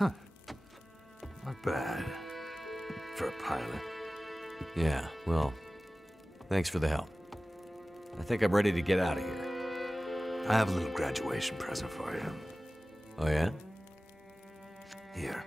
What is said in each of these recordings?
Not bad. For a pilot. Yeah, well, thanks for the help. I think I'm ready to get out of here. I have a little graduation present for you. Oh, yeah? Here.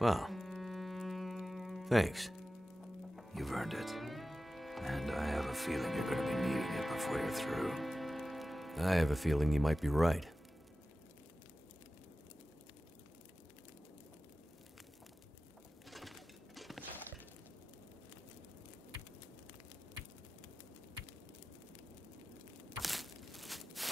Well, thanks. You've earned it. And I have a feeling you're going to be needing it before you're through. I have a feeling you might be right.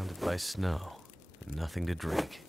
Surrounded by snow and nothing to drink.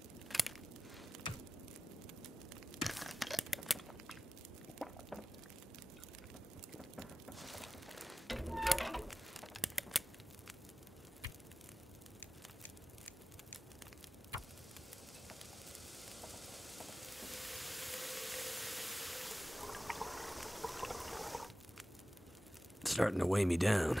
Starting to weigh me down.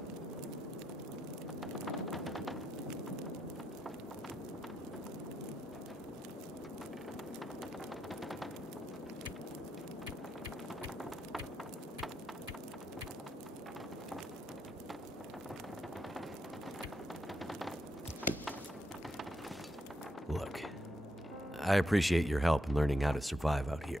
I appreciate your help in learning how to survive out here.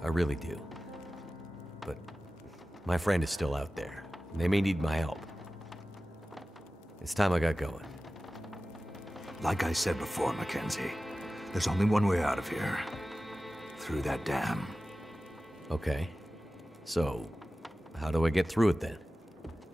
I really do. But my friend is still out there, and they may need my help. It's time I got going. Like I said before, Mackenzie, there's only one way out of here. Through that dam. Okay. So, how do I get through it then?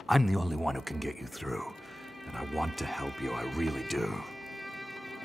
I'm the only one who can get you through. And I want to help you, I really do.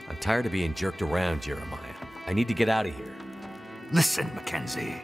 I'm tired of being jerked around, Jeremiah. I need to get out of here. Listen, Mackenzie.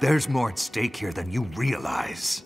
There's more at stake here than you realize.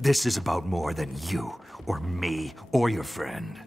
This is about more than you, or me, or your friend.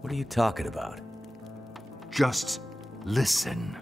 What are you talking about? Just listen.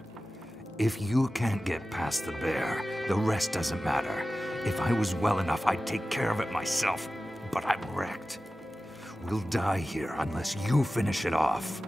If you can't get past the bear, the rest doesn't matter. If I was well enough, I'd take care of it myself. But I'm wrecked. We'll die here unless you finish it off.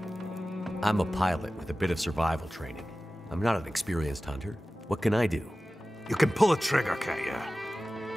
I'm a pilot with a bit of survival training. I'm not an experienced hunter. What can I do? You can pull a trigger, can't you?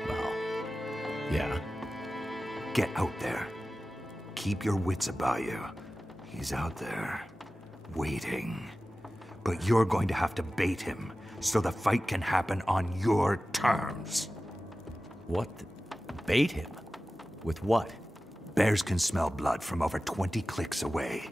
Well, yeah. Get out there. Keep your wits about you. He's out there, waiting. But you're going to have to bait him so the fight can happen on your terms. What? Bait him? With what? Bears can smell blood from over 20 clicks away.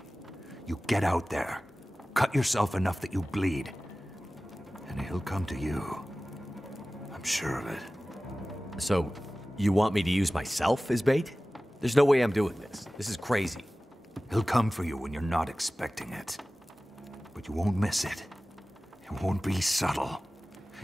You get out there, cut yourself enough that you bleed, and he'll come to you. I'm sure of it. So, you want me to use myself as bait? There's no way I'm doing this. This is crazy. He'll come for you when you're not expecting it. But you won't miss it. It won't be subtle.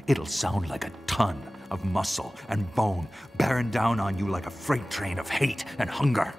It'll sound like a ton of muscle and bone bearing down on you like a freight train of hate and hunger.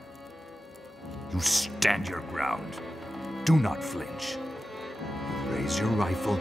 You stand your ground. Do not flinch. You raise your rifle,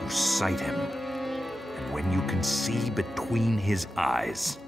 you sight him, and when you can see between his eyes,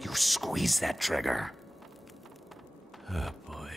you squeeze that trigger. Oh boy.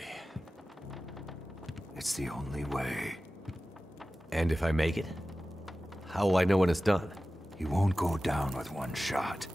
It's the only way. And if I make it? How will I know when it's done? He won't go down with one shot.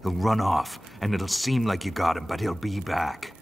He'll run off, and it'll seem like you got him, but he'll be back.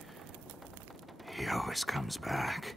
He always comes back.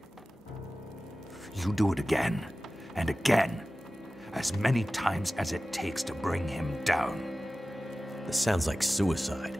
You do it again, and again, as many times as it takes to bring him down. This sounds like suicide.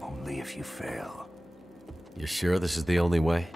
Only if you fail. You sure this is the only way?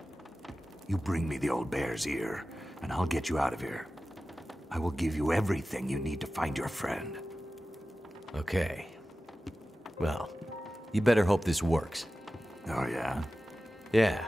You bring me the old bear's ear, and I'll get you out of here. I will give you everything you need to find your friend. Okay. Well, you better hope this works. Oh, yeah? Yeah.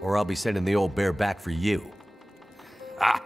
Or I'll be sending the old bear back for you.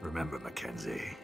Remember, Mackenzie.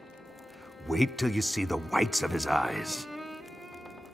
Wait till you see the whites of his eyes.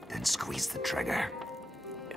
Then squeeze the trigger.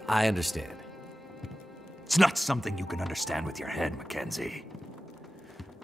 I understand. It's not something you can understand with your head, Mackenzie.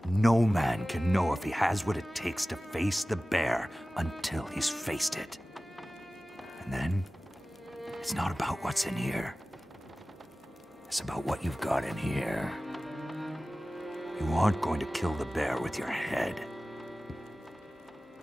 No man can know if he has what it takes to face the bear until he's faced it. And then, it's not about what's in here. It's about what you've got in here. You aren't going to kill the bear with your head.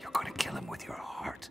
You're going to kill him with your heart.